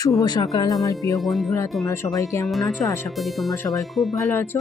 শুভ সকাল, আমার প্রিয় বন্ধুরা। তোমরা সবাই কেমন আছো? আশা করি তোমরা সবাই খুব ভালো আছো।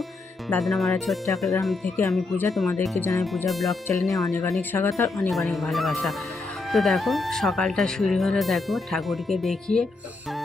দাদনামারা ছোট্ট গ্রাম থেকে আমি পূজা, তোমাদেরকে জানাই পূজা ব্লগ চ্যানেলে অনেক অনেক স্বাগত আর অনেক অনেক ভালোবাসা। তো দেখো, সকালটা শুরু হলো দেখো, ঠাকুরকে দেখিয়ে।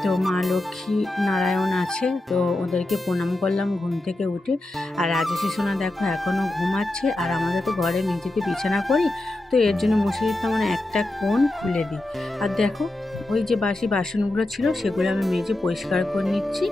তো মা লক্ষ্মী নারায়ণ আছে, তো ওদেরকে প্রণাম করলাম ঘুম থেকে উঠে। আর রাজেশী সোনা দেখো এখনও ঘুমাচ্ছে আর আমাদের তো ঘরে নিচেতে বিছানা করি। তো এর জন্য মশারিটা মানে একটা কোণ খুলে দিই। আর দেখো ওই যে বাসি বাসনগুলো ছিল সেগুলো আমি মেজে পরিষ্কার করে নিচ্ছি।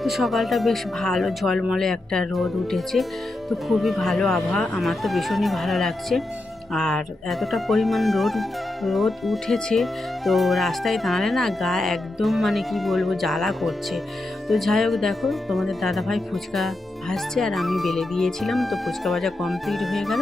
তো সকালটা বেশ ভালো, ঝলমলে একটা রোদ উঠেছে। তো খুবই ভালো আবহাওয়া, আমার তো ভীষণই ভালো লাগছে। আর এতটা পরিমাণ রোদ রোদ উঠেছে, তো রাস্তায় দাঁড়ালে না গা একদম মানে কি বলব, জ্বালা করছে। তো যাই হোক দেখো, তোমাদের দাদাভাই ফুচকা ভাসছে আর আমি বেলে দিয়েছিলাম। তো ফুচকা ভাজা কমপ্লিট হয়ে গেল।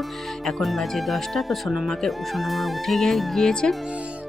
এখন বাজে দশটা, তো সোনামাকে, সোনামা উঠে গিয়েছে।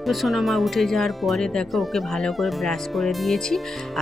তো সোনামা উঠে যাওয়ার পরে দেখো ওকে ভালো করে ব্রাশ করে দিয়েছি।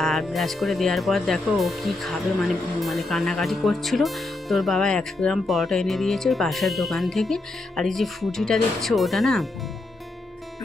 আর ব্রাশ করে দেওয়ার পর দেখো ও কী খাবে মানে মানে কান্নাকাটি করছিল। তোর বাবা একশো গ্রাম পরোটা এনে দিয়েছে পাশের দোকান থেকে। আর এই যে ফুটিটা দেখছ ওটা না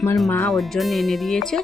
আমার মা ওর জন্য এনে দিয়েছে।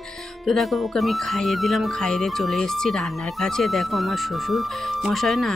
তো দেখো, ওকে আমি খাইয়ে দিলাম, খাইয়ে দিয়ে চলে এসেছি রান্নার কাছে। দেখো আমার শ্বশুর মশাই না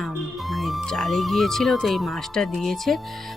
মানে জালে গিয়েছিল, তো এই মাছটা দিয়েছে।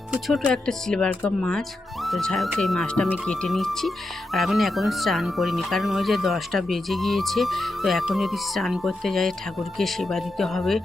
তো ছোটো একটা সিলভার কাপ মাছ। তো যাই হোক, এই মাছটা আমি কেটে নিচ্ছি। আর আমি না এখনও স্নান করিনি, কারণ ওই যে দশটা বেজে গিয়েছে। তো এখন যদি স্নান করতে যাই, ঠাকুরকে সেবা দিতে হবে।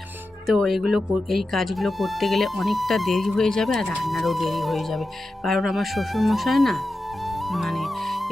তো এগুলো এই কাজগুলো করতে গেলে অনেকটা দেরি হয়ে যাবে আর রান্নারও দেরি হয়ে যাবে। কারণ আমার শ্বশুর মশাই না মানে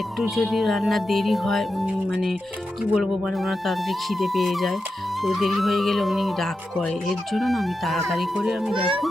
একটু যদি রান্না দেরি হয়, উনি মানে কি বলব মানে ওনার তাড়াতাড়ি খিদে পেয়ে যায়। তো দেরি হয়ে গেলে উনি রাগ করে। এর জন্য না আমি তাড়াতাড়ি করে আমি দেখো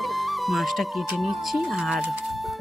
মাছটা কেটে নিচ্ছি আর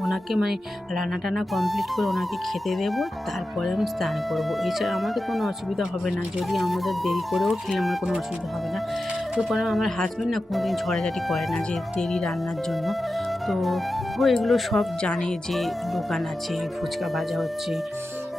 ওনাকে মানে রান্না টানা কমপ্লিট করে ওনাকে খেতে দেবো, তারপরে আমি স্নান করব। এছাড়া আমাদের কোনো অসুবিধা হবে না। যদি আমাদের দেরি করেও খেলে আমার কোনো অসুবিধা হবে না। তো কারণ আমার হাজব্যান্ড না কোনোদিন ঝড়াঝাটি করে না যে দেরি রান্নার জন্য। তো ও এগুলো সব জানে যে দোকান আছে, ফুচকা ভাজা হচ্ছে।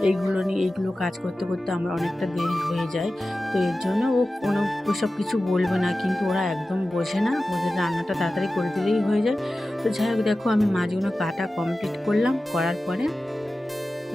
এইগুলো নিয়ে, এইগুলো কাজ করতে করতে আমরা অনেকটা দেরি হয়ে যায়। তো এর জন্য ও কোনো, ওসব কিছু বলবে না, কিন্তু ওরা একদম বোঝে না। ওদের রান্নাটা তাড়াতাড়ি করে দিলেই হয়ে যায়। তো যাই হোক, দেখো আমি মাছগুলো কাটা কমপ্লিট করলাম। করার পরে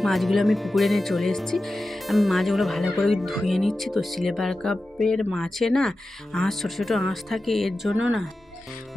মাছগুলো আমি পুকুরে নিয়ে চলে এসেছি। আমি মাছগুলো ভালো করে ধুয়ে নিচ্ছি। তো সিলেবার কাপের মাছে না আঁশ, ছোটো ছোটো আঁশ থাকে। এর জন্য না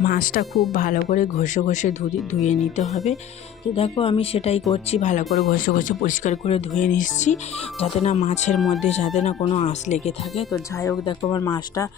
মাছটা খুব ভালো করে ঘষে ঘষে ধুয়ে নিতে হবে। তো দেখো আমি সেটাই করছি, ভালো করে ঘষে ঘষে পরিষ্কার করে ধুয়ে নিচ্ছি যাতে না মাছের মধ্যে যাতে না কোনো আঁশ লেগে থাকে। তো যাই হোক দেখো আমার মাছটা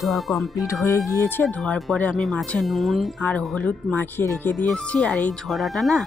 ধোয়া কমপ্লিট হয়ে গিয়েছে। ধোয়ার পরে আমি মাছে নুন আর হলুদ মাখিয়ে রেখে দিয়ে এসেছি। আর এই ঝরাটা না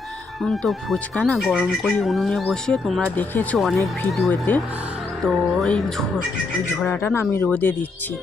তো ফুচকা না, গরম করে উনুনে বসিয়ে তোমরা দেখেছ অনেক ভিডিওতে। তো এই ঝো- এই না আমি রোদে দিচ্ছি।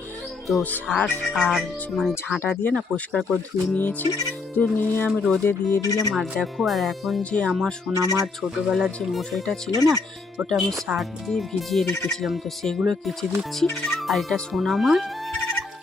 তো সার্ফ আর মানে ঝাঁটা দিয়ে না পরিষ্কার করে ধুয়ে নিয়েছি। তো নিয়ে আমি রোদে দিয়ে দিলাম। আর দেখো, আর এখন যে আমার সোনামার ছোটোবেলার যে মশারিটা ছিল না, ওটা আমি সার্ফ দিয়ে ভিজিয়ে রেখেছিলাম। তো সেগুলো কেচে দিচ্ছি। আর এটা সোনামার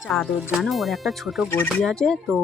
চাদর, জানো? ওর একটা ছোট গদি আছে। তো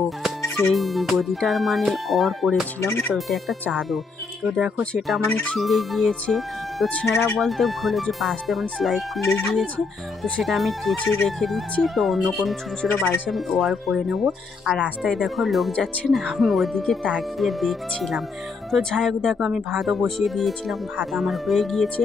সেই গদিটার মানে অর করেছিলাম। তো এটা একটা চাদর। তো দেখো, সেটা মানে ছিঁড়ে গিয়েছে। তো ছেঁড়া বলতে হলো যে পাশ দিয়ে মানে সেলাই খুলে গিয়েছে, তো সেটা আমি কেচে রেখে দিচ্ছি। তো অন্য কোনো ছোটো ছোটো বালিশে আমি ওয়ার করে নেব। আর রাস্তায় দেখো লোক যাচ্ছে না, আমি ওদিকে তাকিয়ে দেখছিলাম। তো যাই হোক, দেখো আমি ভাতও বসিয়ে দিয়েছিলাম, ভাত আমার হয়ে গিয়েছে।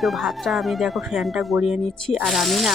তো ভাতটা আমি দেখো ফ্যানটা গড়িয়ে নিচ্ছি, আর আমি না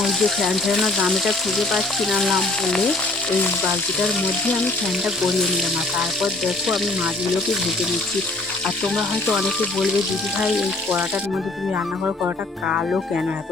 ওই যে ফ্যান ফেরানোর গামিটা খুঁজে পাচ্ছি না বলে ওই বালতিটার মধ্যে আমি ফ্যানটা গড়িয়ে নিলাম, আর তারপর দেখো আমি মাছগুলোকে ভেজে নিচ্ছি। আর তোমরা হয়তো অনেকে বলবে, দিদি ভাই, এই কড়াটার মধ্যে তুমি রান্না করো, কড়াটা কালো কেন এত?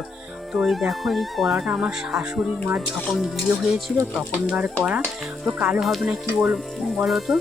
তো এই দেখো, এই কড়াটা আমার শাশুড়ি মাছ যখন বিয়ে হয়েছিল তখনকার কড়া। তো কালো হবে না কি বল, বলো তো?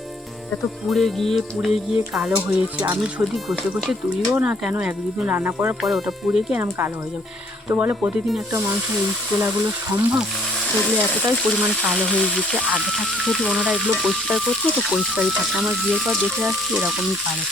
এটা তো পুড়ে গিয়ে পুড়ে গিয়ে কালো হয়েছে। আমি যদি ঘষে ঘষে তুলিও না কেন, এক দুদিন রান্না করার পরে ওটা পুড়ে গিয়ে আমি কালো হয়ে যাবে। তো বলো, প্রতিদিন একটা মাংস এই তোলাগুলো সম্ভব? সেগুলো এতটাই পরিমাণ কালো হয়ে গেছে আগে থাকতে যদি ওনারা এগুলো পরিষ্কার করতো, তো পরিষ্কারই থাকতো। আমার বিয়ের পর দেখে আসছি এরকমই কালো।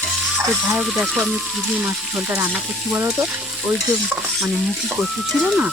তো যাই হোক, দেখো আমি কী দিয়ে মাছের ঝোলটা রান্না করছি বলো তো? ওই যে মানে মুখি কচু ছিল না,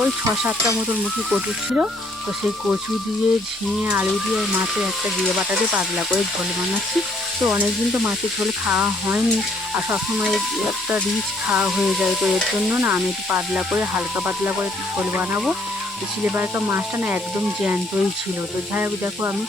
ওই ছ সাতটা মতন মুখি কচু ছিল। তো সেই কচু দিয়ে, ঝিঙে, আলু দিয়ে, মাছের একটা জিরে বাটা দিয়ে পাতলা করে ঝোল বানাচ্ছি। তো অনেকদিন তো মাছের ঝোল খাওয়া হয়নি আর সবসময় একটা রিচ খাওয়া হয়ে যায়, তো এর জন্য না আমি একটু পাতলা করে, হালকা পাতলা করে একটু ঝোল বানাবো। তো সিলেবারটা মাছটা না একদম জ্যান্তই ছিল। তো যাই হোক, দেখো আমি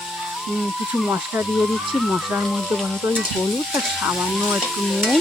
কিছু মশলা দিয়ে দিচ্ছি। মশলার মধ্যে বলো তো ওই হলুদ আর সামান্য একটু নুন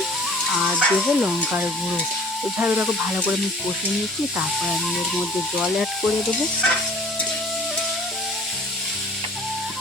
আর দেবো লঙ্কার গুঁড়ো। তো যাই হোক ভালো করে আমি কষে নিয়েছি। তারপর আমি এর মধ্যে জল অ্যাড করে দেবো।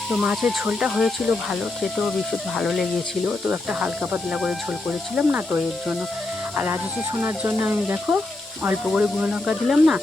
তো মাছের ঝোলটা হয়েছিল ভালো, খেতেও ভীষণ ভালো লেগেছিল। তো একটা হালকা পাতলা করে ঝোল করেছিলাম না, তো এর জন্য। আর রাজুচি শোনার জন্য আমি দেখো, অল্প করে গুঁড়ো লঙ্কা দিলাম না,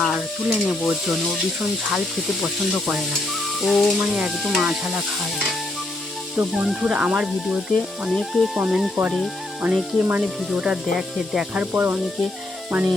আর তুলে নেব ওর জন্য। ও ভীষণ ঝাল খেতে পছন্দ করে না। ও মানে একদম আঝালা খায়। তো বন্ধুরা, আমার ভিডিওতে অনেকে কমেন্ট করে, অনেকে মানে ভিডিওটা দেখে, দেখার পর অনেকে মানে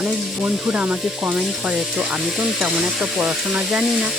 অনেক বন্ধুরা আমাকে কমেন্ট করে। তো আমি তো তেমন একটা পড়াশোনা জানি না।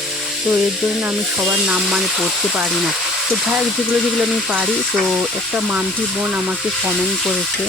তো এর জন্য আমি সবার নাম মানে পড়তে পারি না। তো হোক যেগুলো যেগুলো আমি পারি, তো একটা মাম্পি বোন আমাকে কমেন্ট করেছে।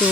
তো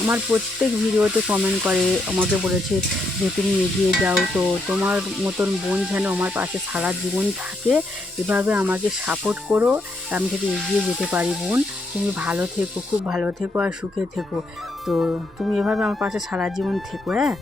আমার প্রত্যেক ভিডিওতে কমেন্ট করে, আমাকে বলেছে যে, তুমি এগিয়ে যাও। তো তোমার মতন বোন যেন আমার পাশে সারা জীবন থাকে, এভাবে আমাকে সাপোর্ট করো। আমি যাতে এগিয়ে যেতে পারি বোন, তুমি ভালো থেকো, খুব ভালো থেকো আর সুখে থেকো। তো তুমি এভাবে আমার পাশে সারা জীবন থেকো হ্যাঁ?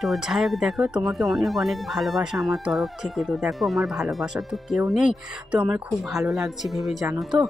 তো যাই হোক, দেখো, তোমাকে অনেক অনেক ভালোবাসা আমার তরফ থেকে। তো দেখো, আমার ভালোবাসা তো কেউ নেই। তো আমার খুব ভালো লাগছে ভেবে, জানো তো?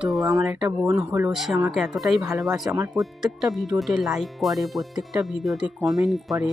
তো আমার একটা বোন হলো, সে আমাকে এতটাই ভালোবাসে। আমার প্রত্যেকটা ভিডিওতে লাইক করে, প্রত্যেকটা ভিডিওতে কমেন্ট করে।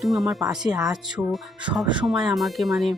তুমি আমার পাশে আছো। সব সময় আমাকে মানে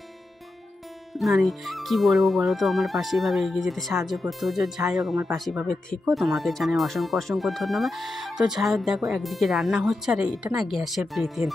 মানে কি বলব বলো তো? আমার পাশে এভাবে এগিয়ে যেতে সাহায্য করতো। যে যাই হোক, আমার পাশে এভাবে থেকো। তোমাকে জানাই অসংখ্য অসংখ্য ধন্যবাদ। তো যাই হোক, দেখো একদিকে রান্না হচ্ছে আর এটা না গ্যাসের পেতেন।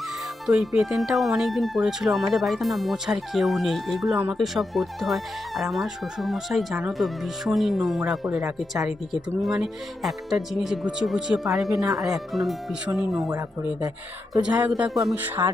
তো এই পেতেনটাও অনেক দিন পড়েছিল আমাদের বাড়িতে না মোছার কেউ নেই। এগুলো আমাকে সব করতে হয়। আর আমার শ্বশুরমশাই জানো তো ভীষণই নোংরা করে রাখে চারিদিকে। তুমি মানে একটা জিনিস গুছিয়ে গুছিয়ে পারবে না আর এখন ভীষণই নোংরা করে দেয়। তো যাই হোক, দেখো আমি সার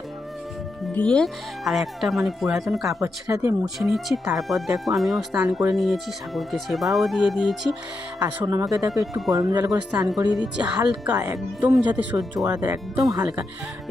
দিয়ে আর একটা মানে পুরাতন কাপড় ছেঁড়া দিয়ে মুছে নিচ্ছি। তারপর দেখো আমিও স্নান করে নিয়েছি, ঠাকুরকে সেবাও দিয়ে দিয়েছি। আর সোনামাকে দেখো একটু গরম জল করে স্নান করিয়ে দিচ্ছি। হালকা, একদম যাতে সহ্য করা যায়, একদম হালকা।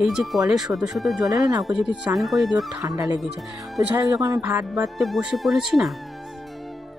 এই যে কলের সদ্য সদ্য জলে না, ওকে যদি স্নান করিয়ে ওর ঠান্ডা লেগে যায়। তো যাই হোক, যখন আমি ভাত বাড়তে বসে পড়েছি না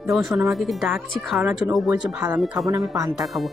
তখন সোনামাকে কি ডাকছি খাওয়ানোর জন্য, ও বলছে, ভাত আমি খাব না, আমি পান্তা খাব।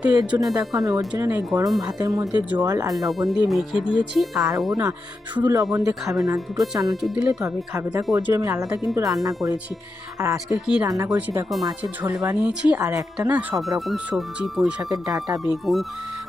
তো এর জন্য দেখো, আমি ওর জন্য না এই গরম ভাতের মধ্যে জল আর লবণ দিয়ে মেখে দিয়েছি, আর ও না শুধু লবণ দিয়ে খাবে না, দুটো চানাচুর দিলে তবে খাবে। দেখো, ওর জন্য আমি আলাদা কিন্তু রান্না করেছি। আর আজকে কি রান্না করেছি দেখো, মাছের ঝোল বানিয়েছি, আর একটা না সব রকম সবজি পুঁই শাকের ডাঁটা, বেগুন,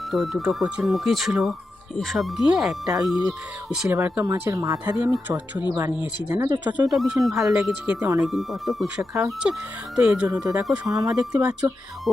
তো দুটো কচুর মুখি ছিল। এসব দিয়ে একটা ওই সিলেবারকা মাছের মাথা দিয়ে আমি চচ্চড়ি বানিয়েছি, জানো তো? চচ্চড়িটা ভীষণ ভালো লেগেছে খেতে। অনেকদিন পর তো পুঁই শাক খাওয়া হচ্ছে। তো এর জন্য তো দেখো সোনামা দেখতে পাচ্ছ,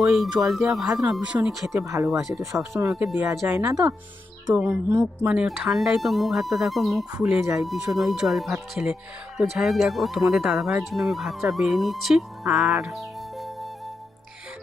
ওই জল দেওয়া ভাত না ভীষণই খেতে ভালোবাসে। তো সবসময় ওকে দেওয়া যায় না তো? তো মুখ মানে ঠান্ডায় তো মুখ হাতটা দেখো, মুখ ফুলে যায় ভীষণ ওই জল ভাত খেলে। তো যাই হোক দেখো, তোমাদের দাদাভাইয়ের জন্য আমি ভাতটা বেড়ে নিচ্ছি। আর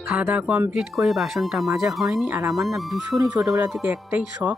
খাওয়া দাওয়া কমপ্লিট করে বাসনটা মাজা হয়নি আর আমার না ভীষণই ছোটোবেলা থেকে একটাই শখ।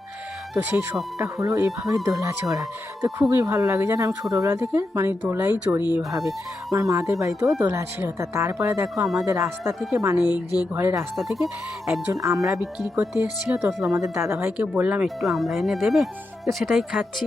তো সেই শখটা হলো এভাবে দোলা চড়া। তো খুবই ভালো লাগে জানো, আমি ছোটোবেলা থেকে মানে দোলাই চড়ি এভাবে। আমার মাদের বাড়িতেও দোলা ছিল। তা তারপরে দেখো আমাদের রাস্তা থেকে মানে এই যে ঘরের রাস্তা থেকে একজন আমরা বিক্রি করতে এসেছিল। তো আমাদের দাদাভাইকে বললাম, একটু আমরা এনে দেবে? তো সেটাই খাচ্ছি।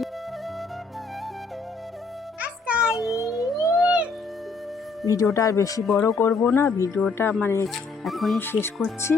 ভিডিওটা আর বেশি বড় করব না। ভিডিওটা মানে এখনই শেষ করছি।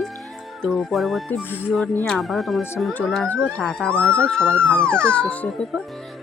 তো পরবর্তী ভিডিও নিয়ে আবারও তোমাদের সামনে চলে আসব। Tata, bye bye. সবাই ভালো থেকো, সুস্থ থেকো।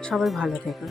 সবাই ভালো থেকো।